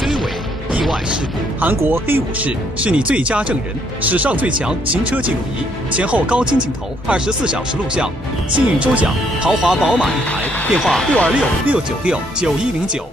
追尾、意外事故。韩国黑武士是你最佳证人，史上最强行车记录仪，前后高清镜头，二十四小时录像。幸运抽奖，豪华宝马一台，电话六二六六九六九一零九。